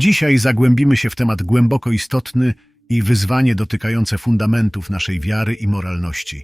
Dzisiaj zagłębimy się w temat głęboko istotny i wyzwanie dotykające fundamentów naszej wiary i moralności.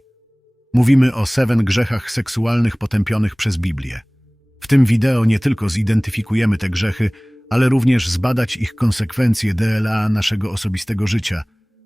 Mówimy o seven grzechach seksualnych potępionych przez Biblię. W tym wideo nie tylko zidentyfikujemy te grzechy, ale również zbadać ich konsekwencje DLA naszego osobistego życia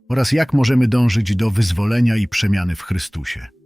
oraz jak możemy dążyć do wyzwolenia i przemiany w Chrystusie.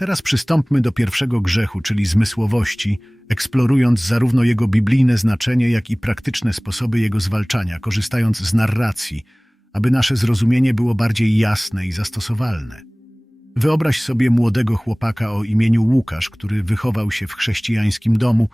Teraz przystąpmy do pierwszego grzechu, czyli zmysłowości, eksplorując zarówno jego biblijne znaczenie, jak i praktyczne sposoby jego zwalczania, korzystając z narracji, aby nasze zrozumienie było bardziej jasne i zastosowalne. Wyobraź sobie młodego chłopaka o imieniu Łukasz, który wychował się w chrześcijańskim domu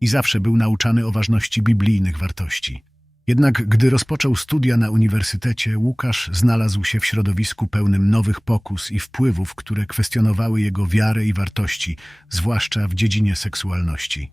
i zawsze był nauczany o ważności biblijnych wartości. Jednak gdy rozpoczął studia na uniwersytecie, Łukasz znalazł się w środowisku pełnym nowych pokus i wpływów, które kwestionowały jego wiarę i wartości, zwłaszcza w dziedzinie seksualności.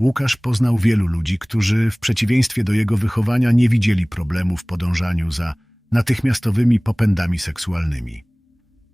Łukasz poznał wielu ludzi, którzy w przeciwieństwie do jego wychowania nie widzieli problemu w podążaniu za natychmiastowymi popędami seksualnymi.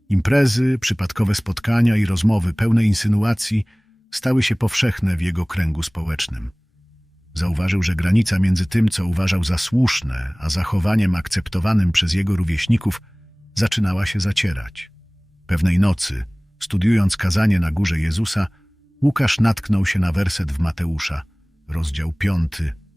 Imprezy, przypadkowe spotkania i rozmowy pełne insynuacji stały się powszechne w jego kręgu społecznym. Zauważył, że granica między tym, co uważał za słuszne, a zachowaniem akceptowanym przez jego rówieśników, zaczynała się zacierać. Pewnej nocy, studiując kazanie na górze Jezusa, Łukasz natknął się na werset w Mateusza, rozdział 5,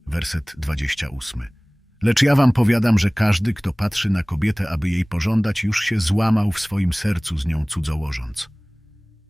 werset 28. Lecz ja wam powiadam, że każdy, kto patrzy na kobietę, aby jej pożądać, już się złamał w swoim sercu z nią cudzołożąc.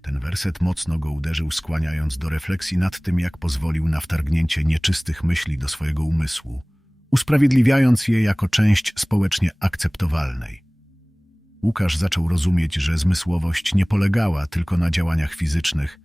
Ten werset mocno go uderzył, skłaniając do refleksji nad tym, jak pozwolił na wtargnięcie nieczystych myśli do swojego umysłu, usprawiedliwiając je jako część społecznie akceptowalnej. Łukasz zaczął rozumieć, że zmysłowość nie polegała tylko na działaniach fizycznych,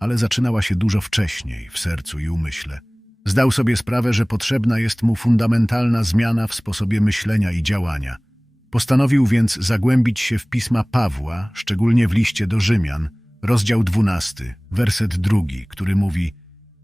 ale zaczynała się dużo wcześniej w sercu i umyśle. Zdał sobie sprawę, że potrzebna jest mu fundamentalna zmiana w sposobie myślenia i działania. Postanowił więc zagłębić się w pisma Pawła, szczególnie w liście do Rzymian, rozdział 12, werset drugi, który mówi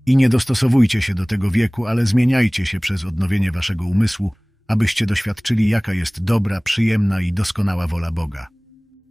I nie dostosowujcie się do tego wieku, ale zmieniajcie się przez odnowienie waszego umysłu, abyście doświadczyli, jaka jest dobra, przyjemna i doskonała wola Boga.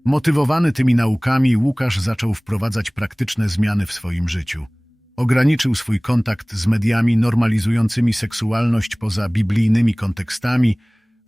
Motywowany tymi naukami, Łukasz zaczął wprowadzać praktyczne zmiany w swoim życiu. Ograniczył swój kontakt z mediami normalizującymi seksualność poza biblijnymi kontekstami,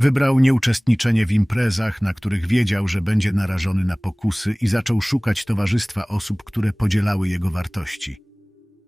wybrał nieuczestniczenie w imprezach, na których wiedział, że będzie narażony na pokusy i zaczął szukać towarzystwa osób, które podzielały jego wartości.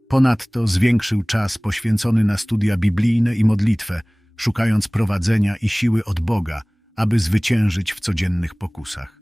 Ponadto zwiększył czas poświęcony na studia biblijne i modlitwę, szukając prowadzenia i siły od Boga, aby zwyciężyć w codziennych pokusach.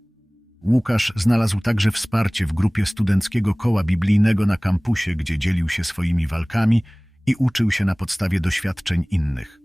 Łukasz znalazł także wsparcie w grupie studenckiego koła biblijnego na kampusie, gdzie dzielił się swoimi walkami i uczył się na podstawie doświadczeń innych.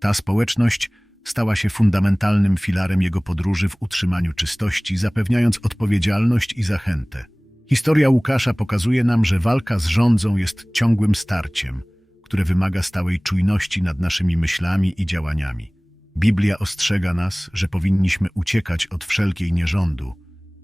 Ta społeczność stała się fundamentalnym filarem jego podróży w utrzymaniu czystości, zapewniając odpowiedzialność i zachętę. Historia Łukasza pokazuje nam, że walka z rządzą jest ciągłym starciem, które wymaga stałej czujności nad naszymi myślami i działaniami. Biblia ostrzega nas, że powinniśmy uciekać od wszelkiej nierządu.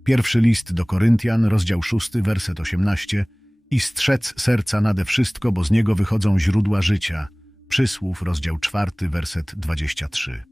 Pierwszy list do Koryntian, rozdział 6, werset 18 i strzec serca nade wszystko, bo z niego wychodzą źródła życia. Przysłów, rozdział 4, werset 23.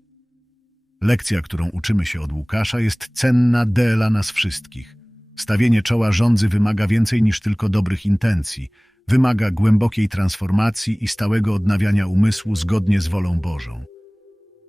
Lekcja, którą uczymy się od Łukasza, jest cenna dla nas wszystkich. Stawienie czoła rządzy wymaga więcej niż tylko dobrych intencji. Wymaga głębokiej transformacji i stałego odnawiania umysłu zgodnie z wolą Bożą.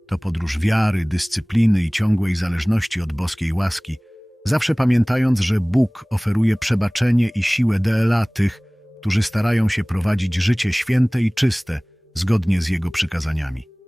To podróż wiary, dyscypliny i ciągłej zależności od boskiej łaski, zawsze pamiętając, że Bóg oferuje przebaczenie i siłę DLA tych, którzy starają się prowadzić życie święte i czyste, zgodnie z Jego przykazaniami.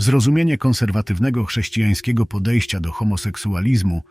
Zrozumienie konserwatywnego chrześcijańskiego podejścia do homoseksualizmu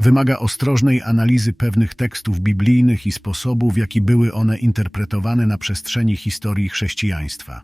wymaga ostrożnej analizy pewnych tekstów biblijnych i sposobu, w jaki były one interpretowane na przestrzeni historii chrześcijaństwa.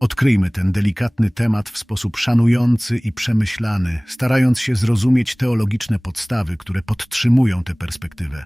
Odkryjmy ten delikatny temat w sposób szanujący i przemyślany, starając się zrozumieć teologiczne podstawy, które podtrzymują tę perspektywę.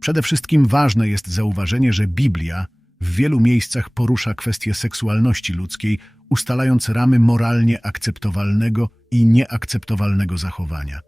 Przede wszystkim ważne jest zauważenie, że Biblia w wielu miejscach porusza kwestię seksualności ludzkiej, ustalając ramy moralnie akceptowalnego i nieakceptowalnego zachowania.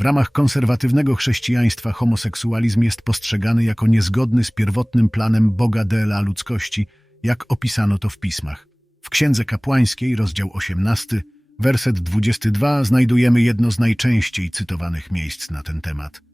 W ramach konserwatywnego chrześcijaństwa homoseksualizm jest postrzegany jako niezgodny z pierwotnym planem Boga dla ludzkości, jak opisano to w pismach. W Księdze Kapłańskiej, rozdział 18, werset 22, znajdujemy jedno z najczęściej cytowanych miejsc na ten temat.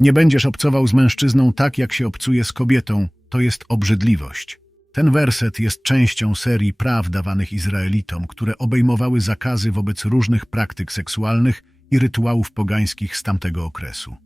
Nie będziesz obcował z mężczyzną tak, jak się obcuje z kobietą, to jest obrzydliwość. Ten werset jest częścią serii praw dawanych Izraelitom, które obejmowały zakazy wobec różnych praktyk seksualnych i rytuałów pogańskich z tamtego okresu.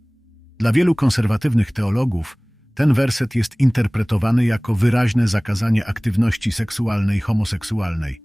Dla wielu konserwatywnych teologów ten werset jest interpretowany jako wyraźne zakazanie aktywności seksualnej homoseksualnej.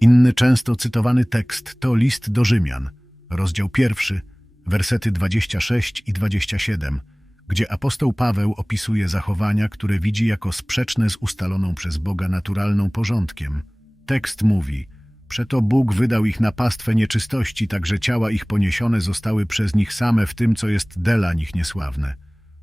Inny często cytowany tekst to list do Rzymian, rozdział pierwszy, wersety 26 i 27, gdzie apostoł Paweł opisuje zachowania, które widzi jako sprzeczne z ustaloną przez Boga naturalną porządkiem. Tekst mówi: Przeto Bóg wydał ich na pastwę nieczystości, tak że ciała ich poniesione zostały przez nich same w tym, co jest dla nich niesławne.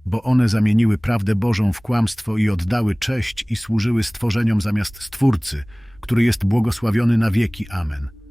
Bo one zamieniły prawdę Bożą w kłamstwo i oddały cześć i służyły stworzeniom zamiast Stwórcy, który jest błogosławiony na wieki. Amen.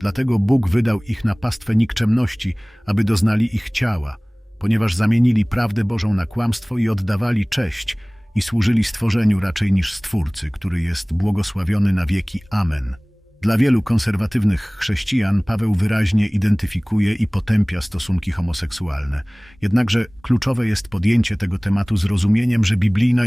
Dlatego Bóg wydał ich na pastwę nikczemności, aby doznali ich ciała, ponieważ zamienili prawdę Bożą na kłamstwo i oddawali cześć i służyli stworzeniu raczej niż Stwórcy, który jest błogosławiony na wieki. Amen. Dla wielu konserwatywnych chrześcijan Paweł wyraźnie identyfikuje i potępia stosunki homoseksualne. Jednakże kluczowe jest podjęcie tego tematu z rozumieniem, że biblijna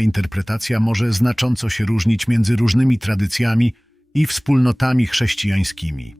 interpretacja może znacząco się różnić między różnymi tradycjami i wspólnotami chrześcijańskimi.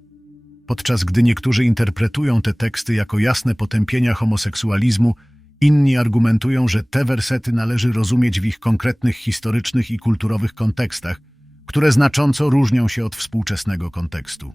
Podczas gdy niektórzy interpretują te teksty jako jasne potępienia homoseksualizmu, inni argumentują, że te wersety należy rozumieć w ich konkretnych historycznych i kulturowych kontekstach, które znacząco różnią się od współczesnego kontekstu.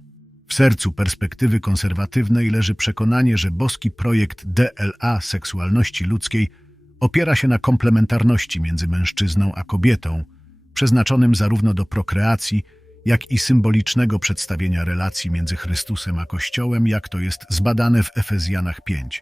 W sercu perspektywy konserwatywnej leży przekonanie, że boski projekt DLA seksualności ludzkiej opiera się na komplementarności między mężczyzną a kobietą, przeznaczonym zarówno do prokreacji, jak i symbolicznego przedstawienia relacji między Chrystusem a Kościołem, jak to jest zbadane w Efezjanach 5.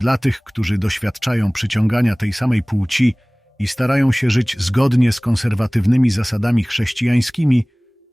Dla tych, którzy doświadczają przyciągania tej samej płci i starają się żyć zgodnie z konserwatywnymi zasadami chrześcijańskimi,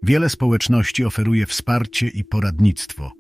wiele społeczności oferuje wsparcie i poradnictwo,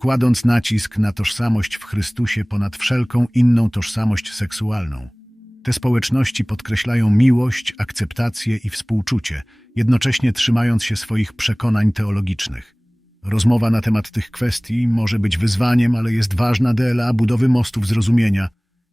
kładąc nacisk na tożsamość w Chrystusie ponad wszelką inną tożsamość seksualną. Te społeczności podkreślają miłość, akceptację i współczucie, jednocześnie trzymając się swoich przekonań teologicznych. Rozmowa na temat tych kwestii może być wyzwaniem, ale jest ważna dla budowy mostów zrozumienia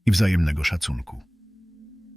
i wzajemnego szacunku.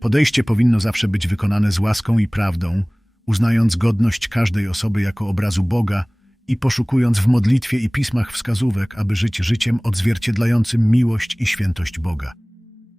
Podejście powinno zawsze być wykonane z łaską i prawdą, uznając godność każdej osoby jako obrazu Boga i poszukując w modlitwie i pismach wskazówek, aby żyć życiem odzwierciedlającym miłość i świętość Boga.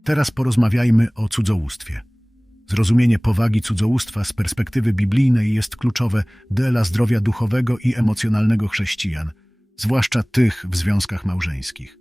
Teraz porozmawiajmy o cudzołóstwie. Zrozumienie powagi cudzołóstwa z perspektywy biblijnej jest kluczowe dla zdrowia duchowego i emocjonalnego chrześcijan, zwłaszcza tych w związkach małżeńskich.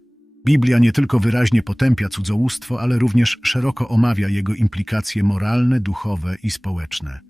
Biblia nie tylko wyraźnie potępia cudzołóstwo, ale również szeroko omawia jego implikacje moralne, duchowe i społeczne.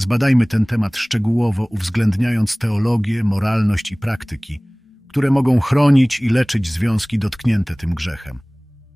Zbadajmy ten temat szczegółowo, uwzględniając teologię, moralność i praktyki, które mogą chronić i leczyć związki dotknięte tym grzechem.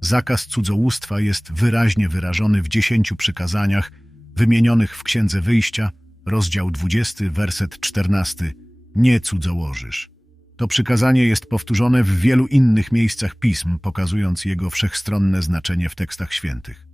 Zakaz cudzołóstwa jest wyraźnie wyrażony w dziesięciu przykazaniach wymienionych w Księdze Wyjścia, rozdział 20, werset 14. Nie cudzołożysz. To przykazanie jest powtórzone w wielu innych miejscach pism, pokazując jego wszechstronne znaczenie w tekstach świętych.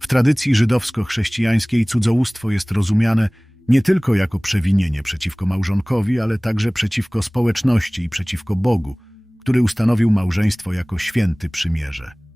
W tradycji żydowsko-chrześcijańskiej cudzołóstwo jest rozumiane nie tylko jako przewinienie przeciwko małżonkowi, ale także przeciwko społeczności i przeciwko Bogu, który ustanowił małżeństwo jako święty przymierze.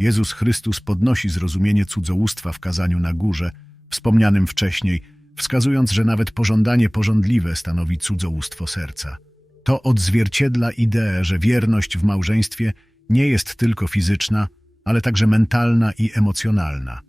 Jezus Chrystus podnosi zrozumienie cudzołóstwa w kazaniu na górze, wspomnianym wcześniej, wskazując, że nawet pożądanie porządliwe stanowi cudzołóstwo serca. To odzwierciedla ideę, że wierność w małżeństwie nie jest tylko fizyczna, ale także mentalna i emocjonalna.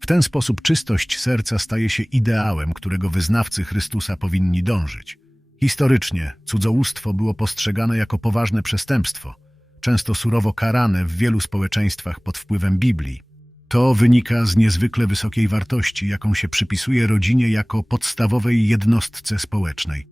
W ten sposób czystość serca staje się ideałem, którego wyznawcy Chrystusa powinni dążyć. Historycznie cudzołóstwo było postrzegane jako poważne przestępstwo – często surowo karane w wielu społeczeństwach pod wpływem Biblii. To wynika z niezwykle wysokiej wartości, jaką się przypisuje rodzinie jako podstawowej jednostce społecznej.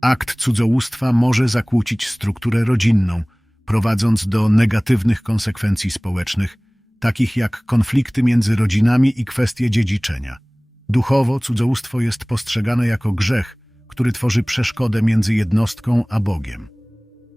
Akt cudzołóstwa może zakłócić strukturę rodzinną, prowadząc do negatywnych konsekwencji społecznych, takich jak konflikty między rodzinami i kwestie dziedziczenia. Duchowo cudzołóstwo jest postrzegane jako grzech, który tworzy przeszkodę między jednostką a Bogiem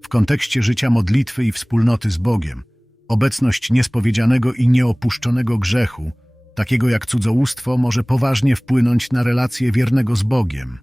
w kontekście życia modlitwy i wspólnoty z Bogiem, obecność niespowiedzianego i nieopuszczonego grzechu, takiego jak cudzołóstwo, może poważnie wpłynąć na relację wiernego z Bogiem.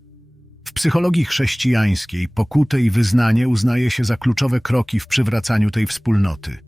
W psychologii chrześcijańskiej pokutę i wyznanie uznaje się za kluczowe kroki w przywracaniu tej wspólnoty.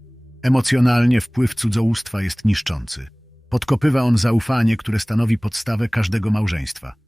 Emocjonalnie wpływ cudzołóstwa jest niszczący. Podkopywa on zaufanie, które stanowi podstawę każdego małżeństwa.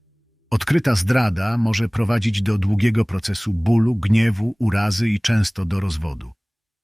Odkryta zdrada może prowadzić do długiego procesu bólu, gniewu, urazy i często do rozwodu.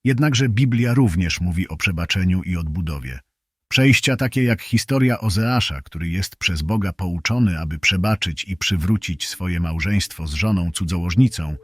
Jednakże Biblia również mówi o przebaczeniu i odbudowie. Przejścia takie jak historia Ozeasza, który jest przez Boga pouczony, aby przebaczyć i przywrócić swoje małżeństwo z żoną cudzołożnicą,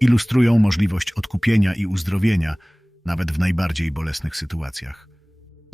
ilustrują możliwość odkupienia i uzdrowienia, nawet w najbardziej bolesnych sytuacjach.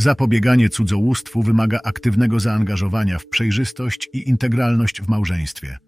Zapobieganie cudzołóstwu wymaga aktywnego zaangażowania w przejrzystość i integralność w małżeństwie.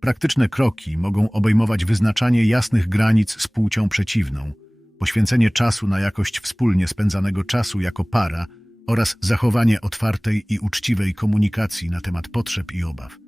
Praktyczne kroki mogą obejmować wyznaczanie jasnych granic z płcią przeciwną, poświęcenie czasu na jakość wspólnie spędzanego czasu jako para oraz zachowanie otwartej i uczciwej komunikacji na temat potrzeb i obaw.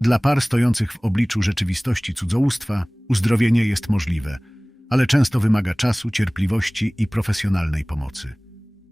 Dla par stojących w obliczu rzeczywistości cudzołóstwa uzdrowienie jest możliwe, ale często wymaga czasu, cierpliwości i profesjonalnej pomocy.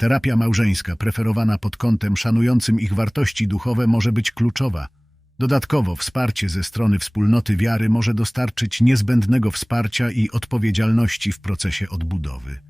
Terapia małżeńska preferowana pod kątem szanującym ich wartości duchowe może być kluczowa. Dodatkowo wsparcie ze strony wspólnoty wiary może dostarczyć niezbędnego wsparcia i odpowiedzialności w procesie odbudowy.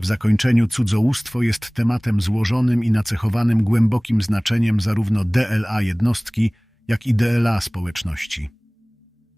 W zakończeniu cudzołóstwo jest tematem złożonym i nacechowanym głębokim znaczeniem zarówno DLA jednostki, jak i DLA społeczności.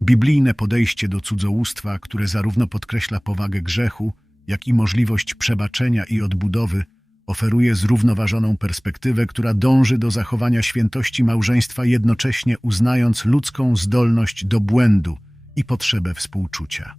Biblijne podejście do cudzołóstwa, które zarówno podkreśla powagę grzechu, jak i możliwość przebaczenia i odbudowy, oferuje zrównoważoną perspektywę, która dąży do zachowania świętości małżeństwa, jednocześnie uznając ludzką zdolność do błędu i potrzebę współczucia.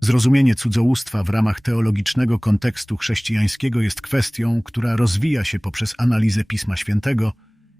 Zrozumienie cudzołóstwa w ramach teologicznego kontekstu chrześcijańskiego jest kwestią, która rozwija się poprzez analizę Pisma Świętego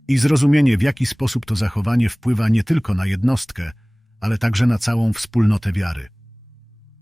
i zrozumienie, w jaki sposób to zachowanie wpływa nie tylko na jednostkę, ale także na całą wspólnotę wiary.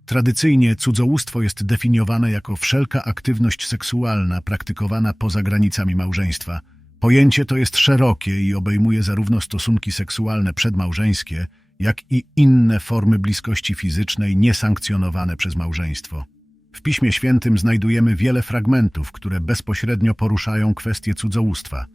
Tradycyjnie cudzołóstwo jest definiowane jako wszelka aktywność seksualna praktykowana poza granicami małżeństwa. Pojęcie to jest szerokie i obejmuje zarówno stosunki seksualne przedmałżeńskie, jak i inne formy bliskości fizycznej niesankcjonowane przez małżeństwo. W Piśmie Świętym znajdujemy wiele fragmentów, które bezpośrednio poruszają kwestię cudzołóstwa.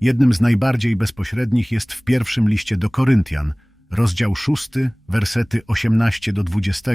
Jednym z najbardziej bezpośrednich jest w pierwszym liście do Koryntian, rozdział 6, wersety 18 do 20,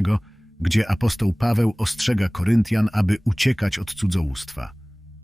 gdzie apostoł Paweł ostrzega Koryntian, aby uciekać od cudzołóstwa.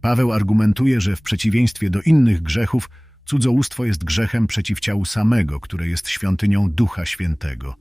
Paweł argumentuje, że w przeciwieństwie do innych grzechów, cudzołóstwo jest grzechem przeciw ciału samego, które jest świątynią Ducha Świętego.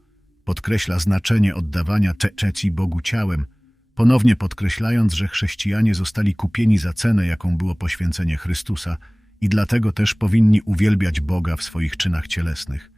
Podkreśla znaczenie oddawania czeci Bogu ciałem, ponownie podkreślając, że chrześcijanie zostali kupieni za cenę, jaką było poświęcenie Chrystusa i dlatego też powinni uwielbiać Boga w swoich czynach cielesnych.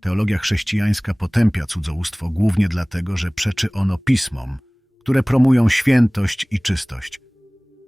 Teologia chrześcijańska potępia cudzołóstwo głównie dlatego, że przeczy ono pismom, które promują świętość i czystość.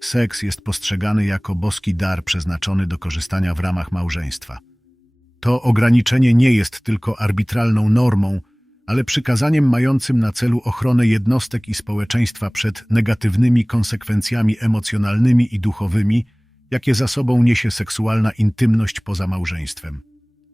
Seks jest postrzegany jako boski dar przeznaczony do korzystania w ramach małżeństwa. To ograniczenie nie jest tylko arbitralną normą, ale przykazaniem mającym na celu ochronę jednostek i społeczeństwa przed negatywnymi konsekwencjami emocjonalnymi i duchowymi, jakie za sobą niesie seksualna intymność poza małżeństwem.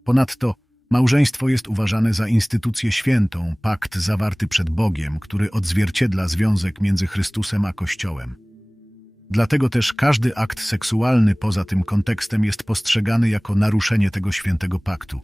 Ponadto Małżeństwo jest uważane za instytucję świętą, pakt zawarty przed Bogiem, który odzwierciedla związek między Chrystusem a Kościołem. Dlatego też każdy akt seksualny poza tym kontekstem jest postrzegany jako naruszenie tego świętego paktu.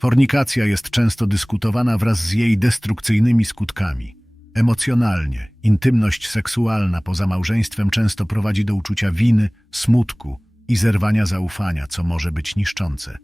Fornikacja jest często dyskutowana wraz z jej destrukcyjnymi skutkami. Emocjonalnie, intymność seksualna poza małżeństwem często prowadzi do uczucia winy, smutku i zerwania zaufania, co może być niszczące.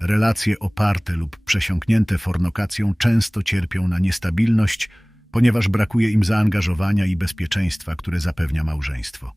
Relacje oparte lub przesiąknięte fornokacją często cierpią na niestabilność, ponieważ brakuje im zaangażowania i bezpieczeństwa, które zapewnia małżeństwo.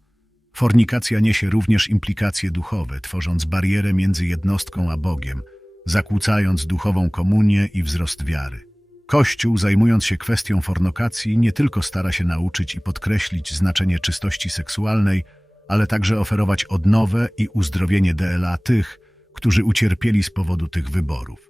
Fornikacja niesie również implikacje duchowe, tworząc barierę między jednostką a Bogiem, zakłócając duchową komunię i wzrost wiary. Kościół, zajmując się kwestią fornokacji, nie tylko stara się nauczyć i podkreślić znaczenie czystości seksualnej, ale także oferować odnowę i uzdrowienie DLA tych, którzy ucierpieli z powodu tych wyborów.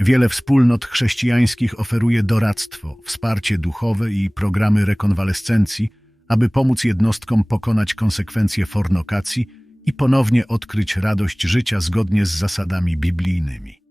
Wiele wspólnot chrześcijańskich oferuje doradztwo, wsparcie duchowe i programy rekonwalescencji, aby pomóc jednostkom pokonać konsekwencje fornokacji i ponownie odkryć radość życia zgodnie z zasadami biblijnymi.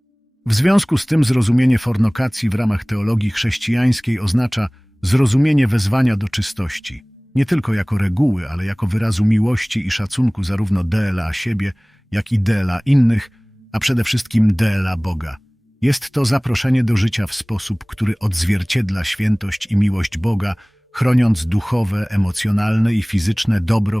W związku z tym zrozumienie fornokacji w ramach teologii chrześcijańskiej oznacza zrozumienie wezwania do czystości, nie tylko jako reguły, ale jako wyrazu miłości i szacunku zarówno dla siebie, jak i dla innych, a przede wszystkim dla Boga. Jest to zaproszenie do życia w sposób, który odzwierciedla świętość i miłość Boga, chroniąc duchowe, emocjonalne i fizyczne dobro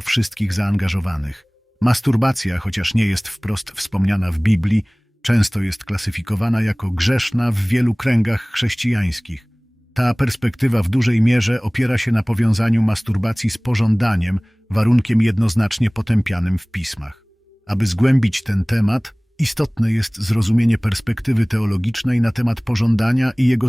wszystkich zaangażowanych. Masturbacja, chociaż nie jest wprost wspomniana w Biblii, często jest klasyfikowana jako grzeszna w wielu kręgach chrześcijańskich. Ta perspektywa w dużej mierze opiera się na powiązaniu masturbacji z pożądaniem, warunkiem jednoznacznie potępianym w pismach. Aby zgłębić ten temat, istotne jest zrozumienie perspektywy teologicznej na temat pożądania i jego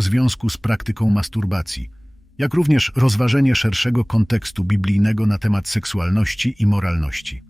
związku z praktyką masturbacji, jak również rozważenie szerszego kontekstu biblijnego na temat seksualności i moralności.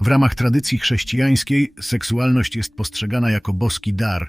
W ramach tradycji chrześcijańskiej seksualność jest postrzegana jako boski dar,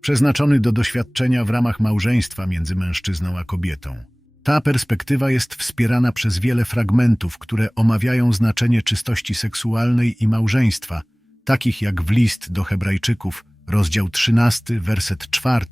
przeznaczony do doświadczenia w ramach małżeństwa między mężczyzną a kobietą. Ta perspektywa jest wspierana przez wiele fragmentów, które omawiają znaczenie czystości seksualnej i małżeństwa, takich jak w list do Hebrajczyków, rozdział 13, werset 4,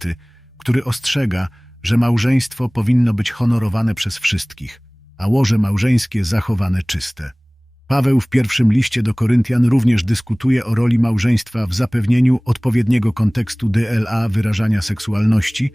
który ostrzega, że małżeństwo powinno być honorowane przez wszystkich, a łoże małżeńskie zachowane czyste. Paweł w pierwszym liście do Koryntian również dyskutuje o roli małżeństwa w zapewnieniu odpowiedniego kontekstu DLA wyrażania seksualności,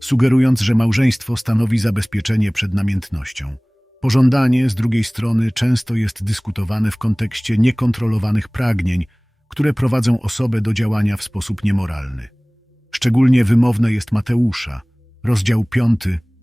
sugerując, że małżeństwo stanowi zabezpieczenie przed namiętnością. Pożądanie, z drugiej strony, często jest dyskutowane w kontekście niekontrolowanych pragnień, które prowadzą osobę do działania w sposób niemoralny. Szczególnie wymowne jest Mateusza, rozdział 5,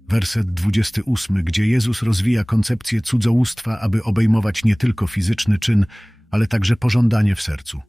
werset 28, gdzie Jezus rozwija koncepcję cudzołóstwa, aby obejmować nie tylko fizyczny czyn, ale także pożądanie w sercu.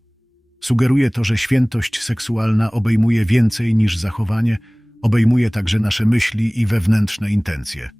Sugeruje to, że świętość seksualna obejmuje więcej niż zachowanie, obejmuje także nasze myśli i wewnętrzne intencje.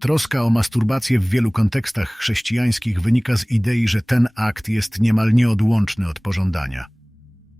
Troska o masturbację w wielu kontekstach chrześcijańskich wynika z idei, że ten akt jest niemal nieodłączny od pożądania.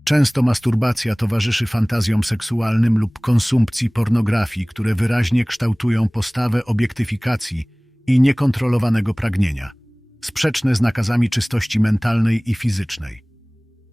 Często masturbacja towarzyszy fantazjom seksualnym lub konsumpcji pornografii, które wyraźnie kształtują postawę obiektyfikacji i niekontrolowanego pragnienia, sprzeczne z nakazami czystości mentalnej i fizycznej.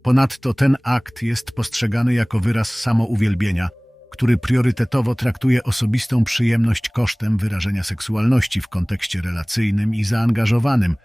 Ponadto ten akt jest postrzegany jako wyraz samouwielbienia, który priorytetowo traktuje osobistą przyjemność kosztem wyrażenia seksualności w kontekście relacyjnym i zaangażowanym,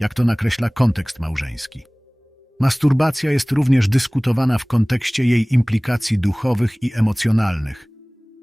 jak to nakreśla kontekst małżeński. Masturbacja jest również dyskutowana w kontekście jej implikacji duchowych i emocjonalnych.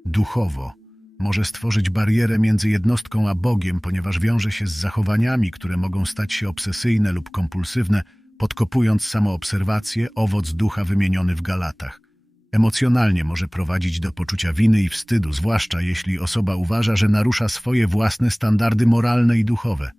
Duchowo może stworzyć barierę między jednostką a Bogiem, ponieważ wiąże się z zachowaniami, które mogą stać się obsesyjne lub kompulsywne, podkopując samoobserwację, owoc ducha wymieniony w Galatach. Emocjonalnie może prowadzić do poczucia winy i wstydu, zwłaszcza jeśli osoba uważa, że narusza swoje własne standardy moralne i duchowe.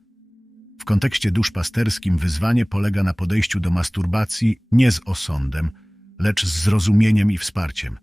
W kontekście duszpasterskim wyzwanie polega na podejściu do masturbacji nie z osądem, lecz z zrozumieniem i wsparciem.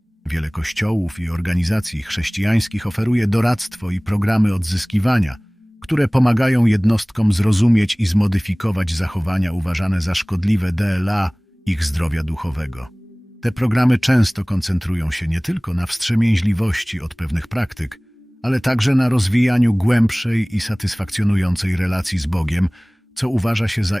Wiele kościołów i organizacji chrześcijańskich oferuje doradztwo i programy odzyskiwania, które pomagają jednostkom zrozumieć i zmodyfikować zachowania uważane za szkodliwe DLA ich zdrowia duchowego. Te programy często koncentrują się nie tylko na wstrzemięźliwości od pewnych praktyk, ale także na rozwijaniu głębszej i satysfakcjonującej relacji z Bogiem, co uważa się za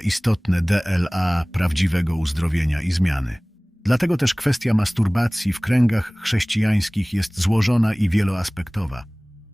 istotne DLA prawdziwego uzdrowienia i zmiany. Dlatego też kwestia masturbacji w kręgach chrześcijańskich jest złożona i wieloaspektowa.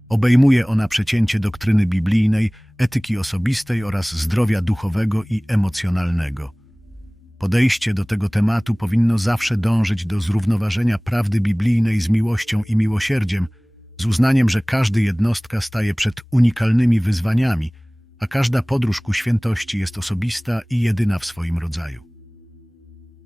Obejmuje ona przecięcie doktryny biblijnej, etyki osobistej oraz zdrowia duchowego i emocjonalnego. Podejście do tego tematu powinno zawsze dążyć do zrównoważenia prawdy biblijnej z miłością i miłosierdziem, z uznaniem, że każdy jednostka staje przed unikalnymi wyzwaniami, a każda podróż ku świętości jest osobista i jedyna w swoim rodzaju.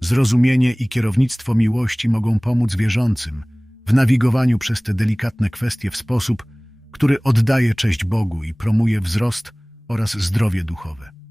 Zrozumienie i kierownictwo miłości mogą pomóc wierzącym w nawigowaniu przez te delikatne kwestie w sposób, który oddaje cześć Bogu i promuje wzrost oraz zdrowie duchowe.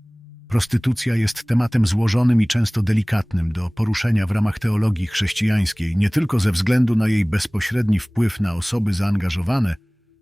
Prostytucja jest tematem złożonym i często delikatnym do poruszenia w ramach teologii chrześcijańskiej, nie tylko ze względu na jej bezpośredni wpływ na osoby zaangażowane,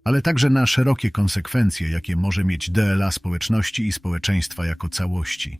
ale także na szerokie konsekwencje, jakie może mieć DLA społeczności i społeczeństwa jako całości.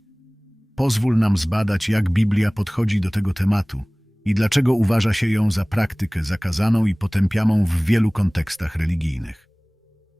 Pozwól nam zbadać, jak Biblia podchodzi do tego tematu i dlaczego uważa się ją za praktykę zakazaną i potępianą w wielu kontekstach religijnych.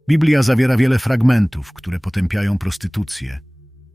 Biblia zawiera wiele fragmentów, które potępiają prostytucję,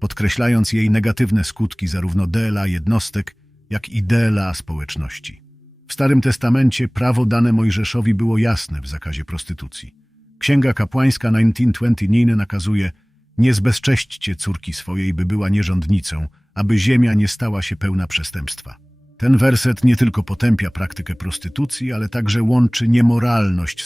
podkreślając jej negatywne skutki zarówno DLA jednostek, jak i DLA społeczności. W Starym Testamencie prawo dane Mojżeszowi było jasne w zakazie prostytucji. Księga kapłańska 1929 nakazuje nie zbezcześćcie córki swojej, by była nierządnicą, aby ziemia nie stała się pełna przestępstwa. Ten werset nie tylko potępia praktykę prostytucji, ale także łączy niemoralność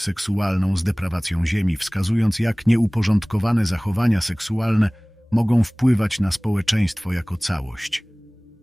seksualną z deprawacją ziemi, wskazując jak nieuporządkowane zachowania seksualne mogą wpływać na społeczeństwo jako całość.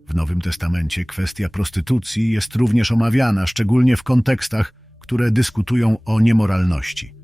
W Nowym Testamencie kwestia prostytucji jest również omawiana, szczególnie w kontekstach, które dyskutują o niemoralności.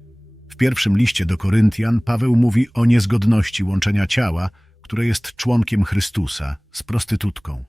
W pierwszym liście do Koryntian Paweł mówi o niezgodności łączenia ciała, które jest członkiem Chrystusa, z prostytutką.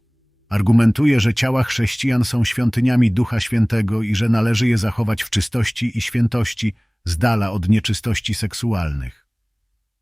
Argumentuje, że ciała chrześcijan są świątyniami Ducha Świętego i że należy je zachować w czystości i świętości, z dala od nieczystości seksualnych.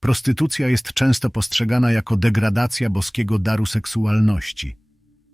Prostytucja jest często postrzegana jako degradacja boskiego daru seksualności.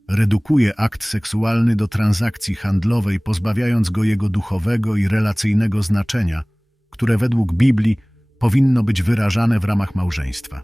Redukuje akt seksualny do transakcji handlowej, pozbawiając go jego duchowego i relacyjnego znaczenia, które według Biblii powinno być wyrażane w ramach małżeństwa.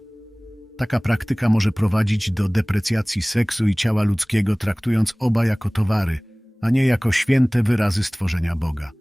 Taka praktyka może prowadzić do deprecjacji seksu i ciała ludzkiego, traktując oba jako towary, a nie jako święte wyrazy stworzenia Boga.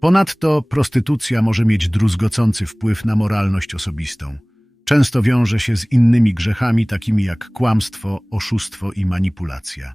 Ponadto prostytucja może mieć druzgocący wpływ na moralność osobistą. Często wiąże się z innymi grzechami, takimi jak kłamstwo, oszustwo i manipulacja.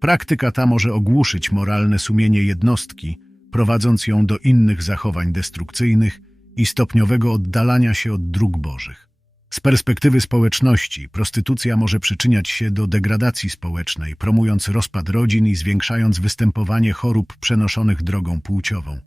Praktyka ta może ogłuszyć moralne sumienie jednostki, prowadząc ją do innych zachowań destrukcyjnych i stopniowego oddalania się od dróg bożych. Z perspektywy społeczności prostytucja może przyczyniać się do degradacji społecznej, promując rozpad rodzin i zwiększając występowanie chorób przenoszonych drogą płciową.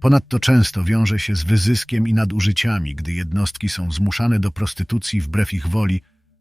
Ponadto często wiąże się z wyzyskiem i nadużyciami, gdy jednostki są zmuszane do prostytucji wbrew ich woli,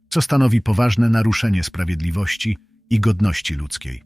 co stanowi poważne naruszenie sprawiedliwości i godności ludzkiej.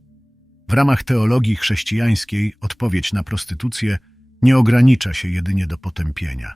W ramach teologii chrześcijańskiej odpowiedź na prostytucję nie ogranicza się jedynie do potępienia.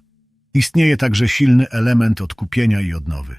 Istnieje także silny element odkupienia i odnowy.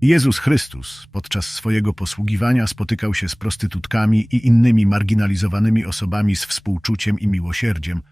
Jezus Chrystus podczas swojego posługiwania spotykał się z prostytutkami i innymi marginalizowanymi osobami z współczuciem i miłosierdziem,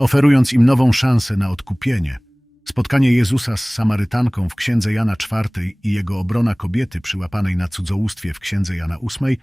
oferując im nową szansę na odkupienie. Spotkanie Jezusa z Samarytanką w księdze Jana IV i jego obrona kobiety przyłapanej na cudzołóstwie w księdze Jana VIII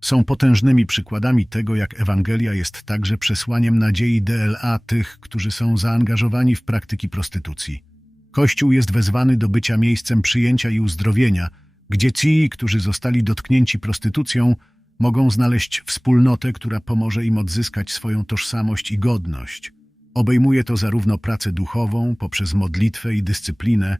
są potężnymi przykładami tego, jak Ewangelia jest także przesłaniem nadziei DLA tych, którzy są zaangażowani w praktyki prostytucji. Kościół jest wezwany do bycia miejscem przyjęcia i uzdrowienia, gdzie ci, którzy zostali dotknięci prostytucją, mogą znaleźć wspólnotę, która pomoże im odzyskać swoją tożsamość i godność. Obejmuje to zarówno pracę duchową poprzez modlitwę i dyscyplinę,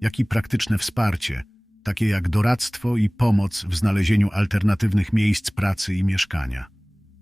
jak i praktyczne wsparcie, takie jak doradztwo i pomoc w znalezieniu alternatywnych miejsc pracy i mieszkania.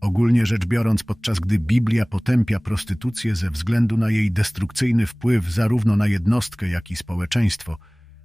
Ogólnie rzecz biorąc, podczas gdy Biblia potępia prostytucję ze względu na jej destrukcyjny wpływ zarówno na jednostkę, jak i społeczeństwo,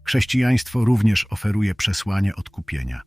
chrześcijaństwo również oferuje przesłanie odkupienia.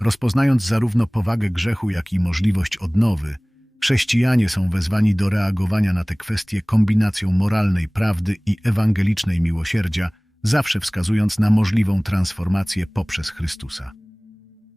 Rozpoznając zarówno powagę grzechu, jak i możliwość odnowy, chrześcijanie są wezwani do reagowania na te kwestie kombinacją moralnej prawdy i ewangelicznej miłosierdzia, zawsze wskazując na możliwą transformację poprzez Chrystusa.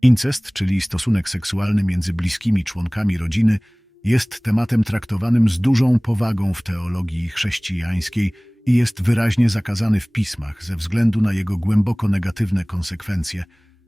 Incest, czyli stosunek seksualny między bliskimi członkami rodziny, jest tematem traktowanym z dużą powagą w teologii chrześcijańskiej i jest wyraźnie zakazany w pismach ze względu na jego głęboko negatywne konsekwencje,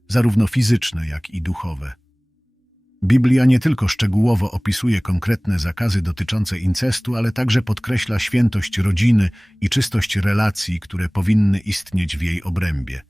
zarówno fizyczne, jak i duchowe. Biblia nie tylko szczegółowo opisuje konkretne zakazy dotyczące incestu, ale także podkreśla świętość rodziny i czystość relacji, które powinny istnieć w jej obrębie.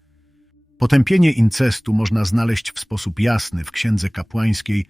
Potępienie incestu można znaleźć w sposób jasny w Księdze Kapłańskiej,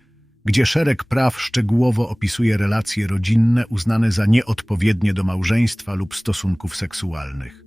gdzie szereg praw szczegółowo opisuje relacje rodzinne uznane za nieodpowiednie do małżeństwa lub stosunków seksualnych.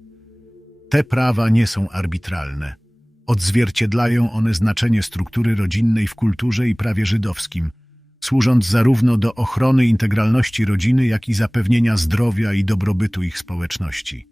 Te prawa nie są arbitralne. Odzwierciedlają one znaczenie struktury rodzinnej w kulturze i prawie żydowskim, służąc zarówno do ochrony integralności rodziny, jak i zapewnienia zdrowia i dobrobytu ich społeczności.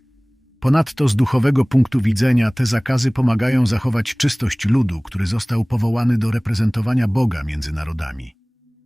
Ponadto z duchowego punktu widzenia te zakazy pomagają zachować czystość ludu, który został powołany do reprezentowania Boga między narodami.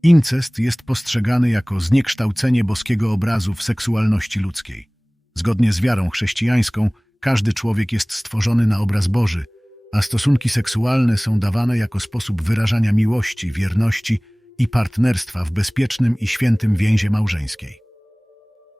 Incest jest postrzegany jako zniekształcenie boskiego obrazu w seksualności ludzkiej. Zgodnie z wiarą chrześcijańską, każdy człowiek jest stworzony na obraz Boży, a stosunki seksualne są dawane jako sposób wyrażania miłości, wierności i partnerstwa w bezpiecznym i świętym więzie małżeńskiej.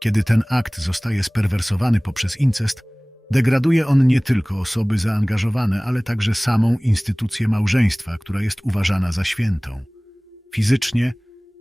Kiedy ten akt zostaje sperwersowany poprzez incest, degraduje on nie tylko osoby zaangażowane, ale także samą instytucję małżeństwa, która jest uważana za świętą. Fizycznie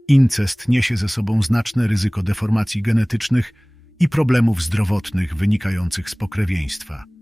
incest niesie ze sobą znaczne ryzyko deformacji genetycznych i problemów zdrowotnych wynikających z pokrewieństwa.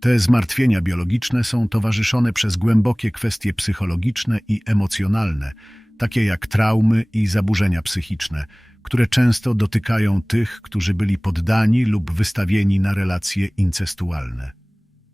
Te zmartwienia biologiczne są towarzyszone przez głębokie kwestie psychologiczne i emocjonalne, takie jak traumy i zaburzenia psychiczne, które często dotykają tych, którzy byli poddani lub wystawieni na relacje incestualne.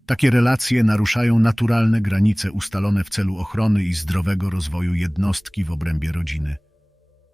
Takie relacje naruszają naturalne granice ustalone w celu ochrony i zdrowego rozwoju jednostki w obrębie rodziny.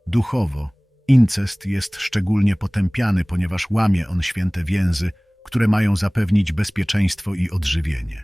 Duchowo, incest jest szczególnie potępiany, ponieważ łamie on święte więzy, które mają zapewnić bezpieczeństwo i odżywienie.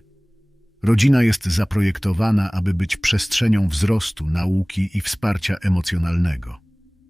Rodzina jest zaprojektowana, aby być przestrzenią wzrostu, nauki i wsparcia emocjonalnego.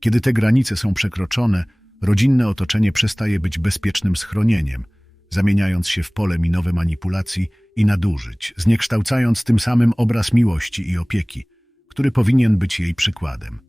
Kiedy te granice są przekroczone, rodzinne otoczenie przestaje być bezpiecznym schronieniem, zamieniając się w pole minowe manipulacji i nadużyć, zniekształcając tym samym obraz miłości i opieki, który powinien być jej przykładem.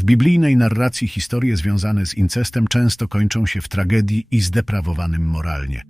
W biblijnej narracji historie związane z incestem często kończą się w tragedii i zdeprawowanym moralnie,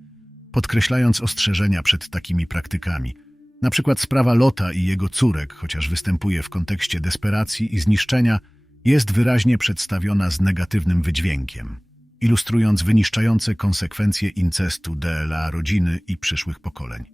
podkreślając ostrzeżenia przed takimi praktykami. Na przykład sprawa Lota i jego córek, chociaż występuje w kontekście desperacji i zniszczenia, jest wyraźnie przedstawiona z negatywnym wydźwiękiem, ilustrując wyniszczające konsekwencje incestu DLA rodziny i przyszłych pokoleń.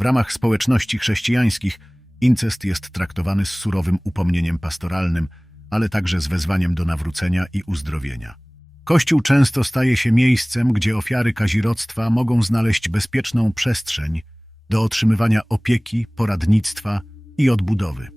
W ramach społeczności chrześcijańskich incest jest traktowany z surowym upomnieniem pastoralnym, ale także z wezwaniem do nawrócenia i uzdrowienia. Kościół często staje się miejscem, gdzie ofiary kazirodztwa mogą znaleźć bezpieczną przestrzeń do otrzymywania opieki, poradnictwa i odbudowy.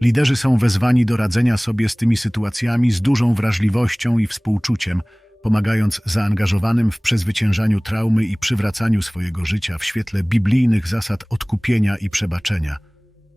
Liderzy są wezwani do radzenia sobie z tymi sytuacjami z dużą wrażliwością i współczuciem, pomagając zaangażowanym w przezwyciężaniu traumy i przywracaniu swojego życia w świetle biblijnych zasad odkupienia i przebaczenia.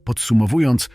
Podsumowując,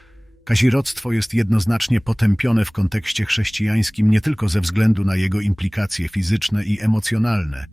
kazirodztwo jest jednoznacznie potępione w kontekście chrześcijańskim nie tylko ze względu na jego implikacje fizyczne i emocjonalne,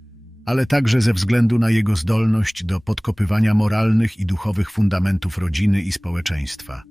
ale także ze względu na jego zdolność do podkopywania moralnych i duchowych fundamentów rodziny i społeczeństwa.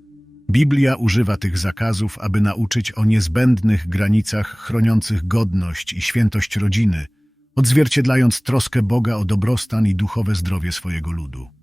Biblia używa tych zakazów, aby nauczyć o niezbędnych granicach chroniących godność i świętość rodziny, odzwierciedlając troskę Boga o dobrostan i duchowe zdrowie swojego ludu.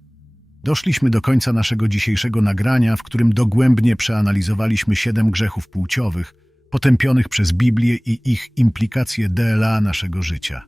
Doszliśmy do końca naszego dzisiejszego nagrania, w którym dogłębnie przeanalizowaliśmy siedem grzechów płciowych, potępionych przez Biblię i ich implikacje DLA naszego życia.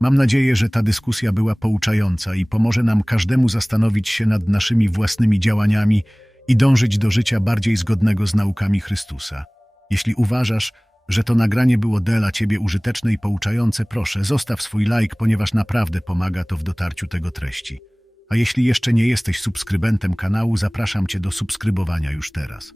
Mam nadzieję, że ta dyskusja była pouczająca i pomoże nam każdemu zastanowić się nad naszymi własnymi działaniami i dążyć do życia bardziej zgodnego z naukami Chrystusa. Jeśli uważasz, że to nagranie było dla Ciebie użyteczne i pouczające, proszę, zostaw swój like, ponieważ naprawdę pomaga to w dotarciu tego treści. A jeśli jeszcze nie jesteś subskrybentem kanału, zapraszam Cię do subskrybowania już teraz.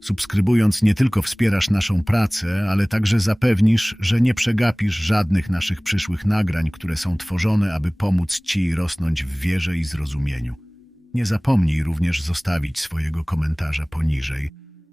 Subskrybując nie tylko wspierasz naszą pracę, ale także zapewnisz, że nie przegapisz żadnych naszych przyszłych nagrań, które są tworzone, aby pomóc Ci rosnąć w wierze i zrozumieniu. Nie zapomnij również zostawić swojego komentarza poniżej,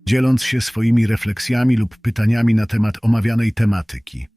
dzieląc się swoimi refleksjami lub pytaniami na temat omawianej tematyki.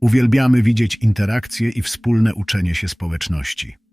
Uwielbiamy widzieć interakcje i wspólne uczenie się społeczności.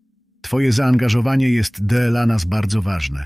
Twoje zaangażowanie jest dla nas bardzo ważne.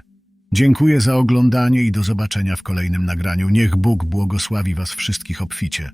Dziękuję za oglądanie i do zobaczenia w kolejnym nagraniu. Niech Bóg błogosławi Was wszystkich obficie.